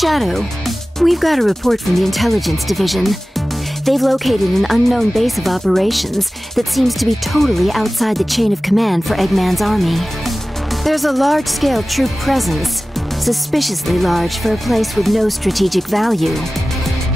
Shadow, we've got a report from the Intelligence Division. They've located an unknown base of operations that seems to be totally outside the chain of command for Eggman's army. There's a large-scale troop presence, suspiciously large for a place with no strategic value.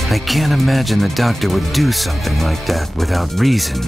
I can't imagine the Doctor would do something like that without reason.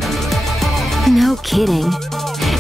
No kidding.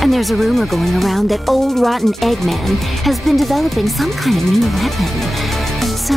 And there's a rumor going around that old rotten Eggman has been developing some kind of new weapon. So...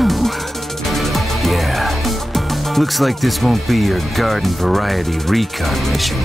Yeah. Looks like this won't be your garden variety recon mission.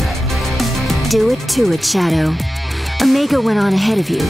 Do it to it, Shadow. Omega went on ahead of you,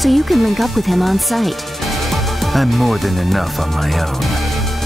so you can link up with him on site. I'm more than enough on my own.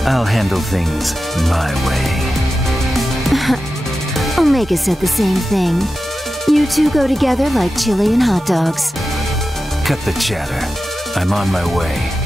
I'll handle things my way. Omega said the same thing. You two go together like chili and hot dogs. Cut the chatter. I'm on my way.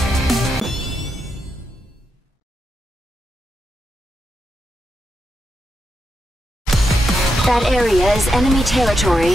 That area is enemy territory.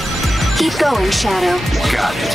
Keep going, Shadow. Got it.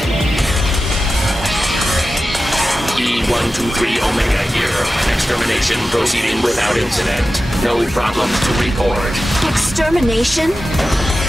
E123 Omega here. Extermination proceeding without incident. No problems to report. Extermination?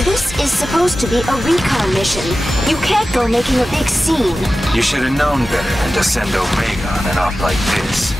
This is supposed to be a recon mission. You can't go making a big scene. You should have known better than to send Omega on an op like this.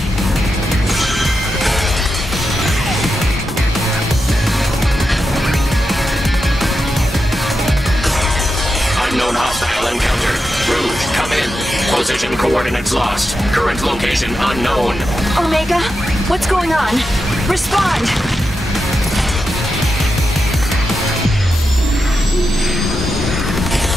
Unknown hostile encounter. Rouge, come in. Position coordinates lost. Current location unknown. Omega, what's going on? Respond!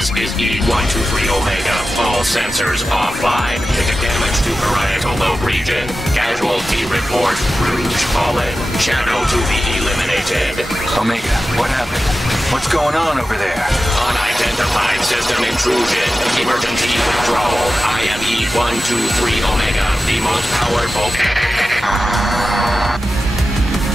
This is E123 Omega. All sensors offline. Ticket damage to parietal lobe region. Casualty report. Rouge fallen. Shadow to be eliminated. Omega, what happened? What's going on over there? Unidentified system intrusion. Emergency withdrawal. I am E123 Omega, the most powerful...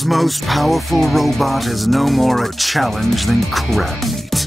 world's most powerful robot is no more a challenge than crab meat.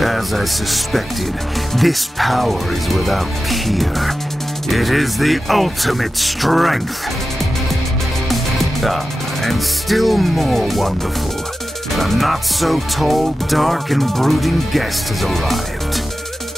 As I suspected, this power is without peer. It is the ultimate strength. Ah, and still more wonderful. The not-so-tall, dark, and brooding guest has arrived.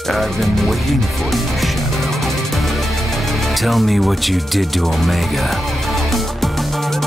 I've been waiting for you, Shadow. Tell me what you did to Omega.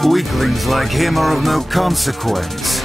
Weaklings like him are of no consequence.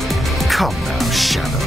Come now, Shadow.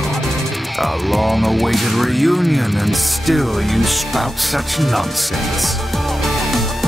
A long-awaited reunion, and still you spout such nonsense.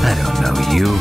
I don't know you.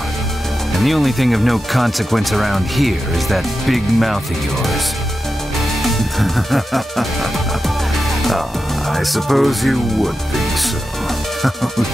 And the only thing of no consequence around here is that big mouth of yours. ah, I suppose you would think so. oh,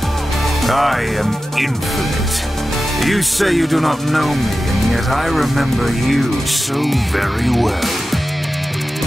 yes. I am infinite. You say you do not know me, and yet I remember you so very well.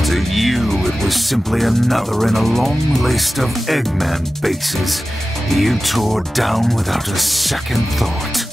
To you, it was simply another in a long list of Eggman bases you tore down without a second thought.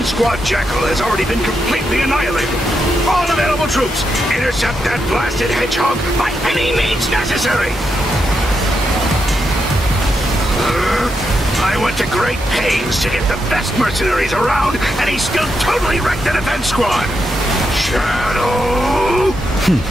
Defense Squad Jackal has already been completely annihilated. All available troops, intercept that blasted hedgehog by any means necessary. I went to great pains to get the best mercenaries around, and he still totally wrecked the defense squad. Shadow! Hmm.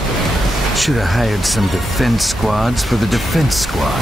Should have hired some defense squads for the defense squad.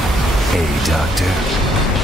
Hey, Doctor.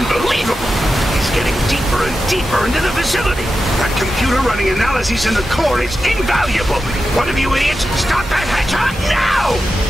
Unbelievable! He's getting deeper and deeper into the facility. That computer running analyses in the core is invaluable. One of you idiots, stop that hedgehog now!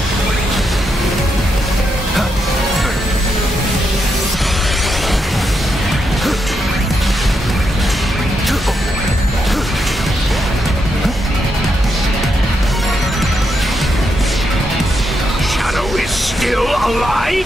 Still alive?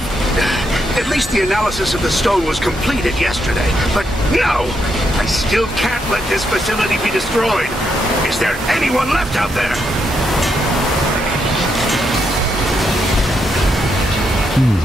At least the analysis of the stone was completed yesterday. But no! I still can't let this facility be destroyed. Is there anyone left out there? Hmm.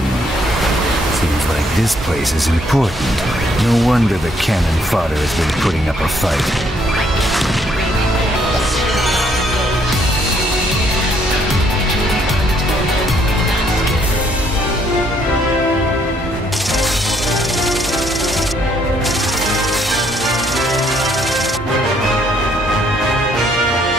Seems like this place is important. No wonder the cannon fodder has been putting up a fight.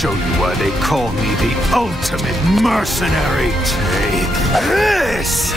Show you why they call me the ultimate mercenary. Take this!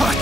What?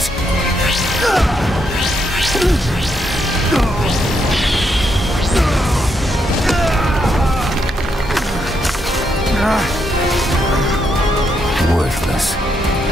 Worthless.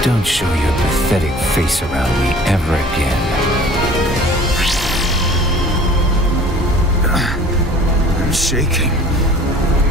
Don't show your pathetic face around me ever again. I'm shaking.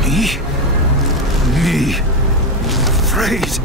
Me? Afraid?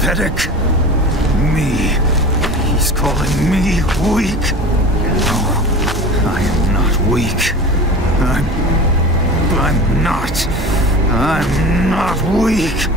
Pathetic? Me? He's calling me weak? No, I am not weak. I'm... I'm not. I'm not weak.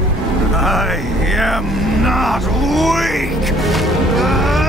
I am not weak.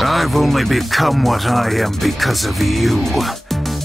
I've only become what I am because of you.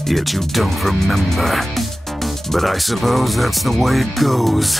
Yet you don't remember. But I suppose that's the way it goes.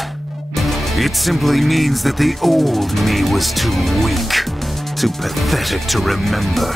It simply means that the old me was too weak, too pathetic to remember.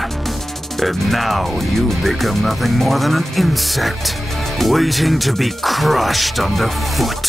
And now you've become nothing more than an insect, waiting to be crushed underfoot.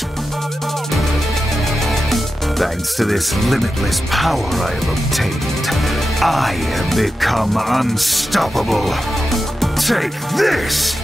Thanks to this limitless power I have obtained, I have become unstoppable. Take this!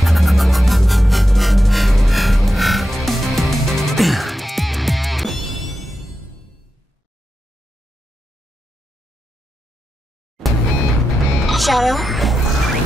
Shadow?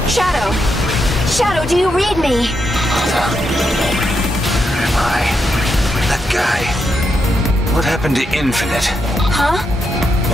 Shadow! Shadow, do you read me? Am I that guy? What happened to Infinite? Huh?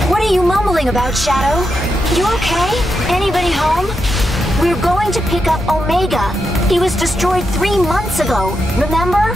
What are you mumbling about, Shadow? You okay? Anybody home? We're going to pick up Omega. He was destroyed three months ago, remember?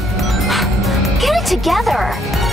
Get it together.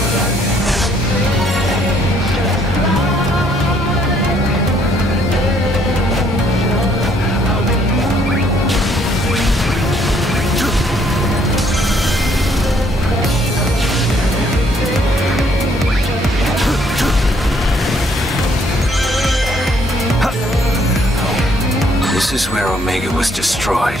Is where Omega was destroyed.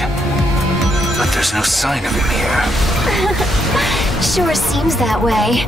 But there's no sign of him here. Sure seems that way.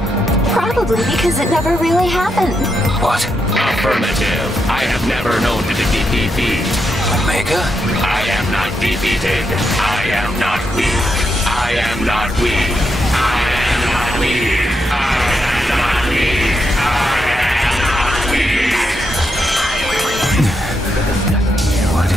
Probably because it never really happened. What? Affirmative. I have never known to be defeated. Omega? I am not defeated. I am not weak. I am not weak. I am not weak. I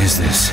What is this?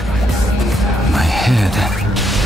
My head.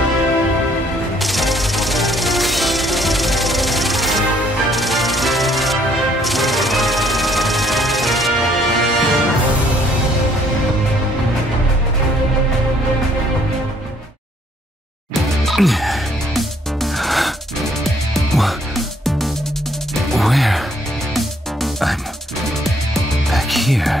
Here.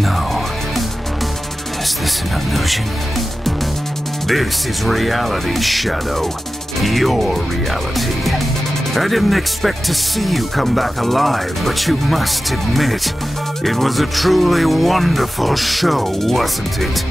No. Is this an illusion? This is reality, Shadow. Your reality. I didn't expect to see you come back alive, but you must admit, it was a truly wonderful show, wasn't it?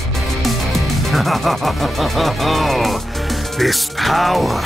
this power,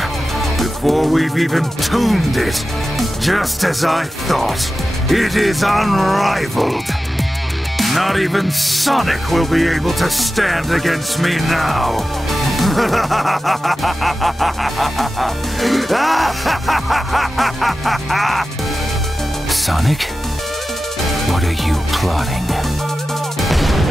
before we've even tuned it, just as I thought, it is unrivaled. Not even Sonic will be able to stand against me now. Sonic? What are you plotting?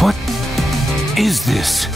What is this?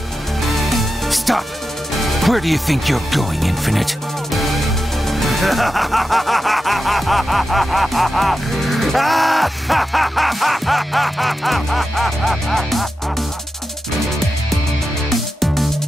Stop! Where do you think you're going, Infinite?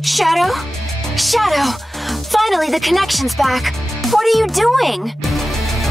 Shadow? Shadow! Finally, the connection's back. What are you doing?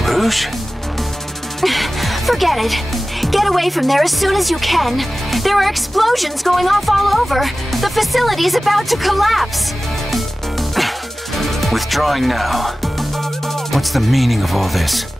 Rouge? Forget it. Get away from there as soon as you can. There are explosions going off all over. The facility's about to collapse. Withdrawing now. What's the meaning of all this?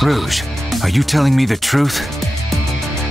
Rouge, are you telling me the truth?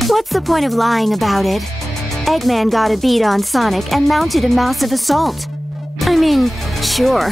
What's the point of lying about it? Eggman got a beat on Sonic and mounted a massive assault. I mean, sure,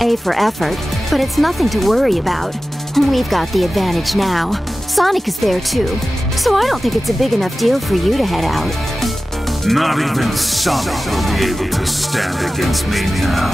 A for effort, but it's nothing to worry about. We've got the advantage now. Sonic is there too, so I don't think it's a big enough deal for you to head out. Not even Sonic will be able to stand against me now.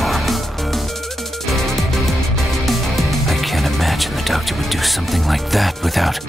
I can't imagine the doctor would do something like that without.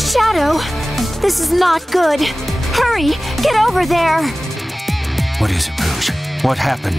Shadow, this is not good. Hurry, get over there. What is it, Rouge? What happened?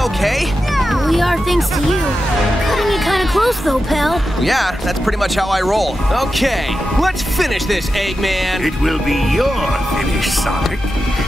Is everyone okay? We are thanks to you. Cutting it kind of close though, pal. Yeah, that's pretty much how I roll. Okay, let's finish this, Eggman. It will be your finish, Sonic.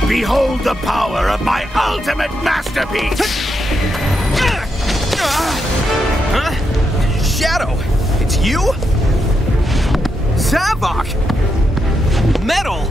Behold the power of my ultimate masterpiece! Huh? Shadow, it's you? Zavok! Metal!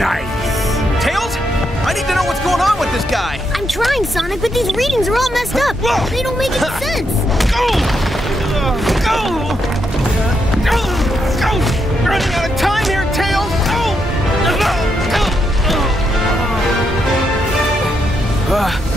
Nice. Tails? I need to know what's going on with this guy. I'm trying, Sonic, but these readings are all messed up. They don't make any sense. Go! Go! Go! Go! Running out of time here, Tails! Go! Uh,